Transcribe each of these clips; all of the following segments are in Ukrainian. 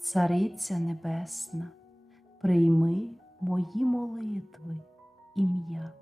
Цариця Небесна, прийми мої молитви ім'я.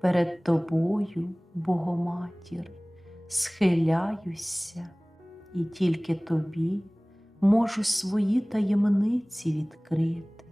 Перед тобою, Богоматір, схиляюся, і тільки тобі можу свої таємниці відкрити.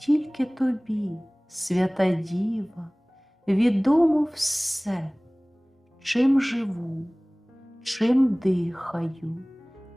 Тільки тобі, свята Діва, відомо все, чим живу, чим дихаю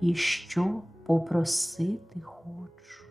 і що попросити хочу.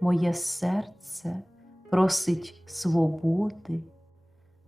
Моє серце просить свободи,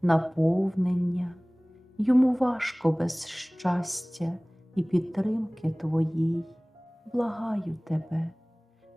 наповнення, йому важко без щастя і підтримки твоєї. Благаю тебе,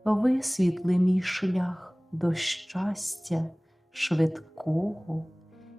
висвітли мій шлях до щастя швидкого,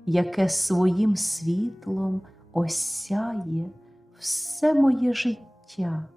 яке своїм світлом осяє все моє життя.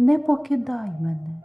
Не покидай мене,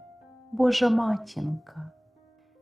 Божа матінка,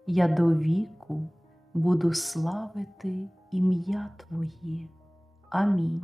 я до віку буду славити ім'я Твоє. Амінь.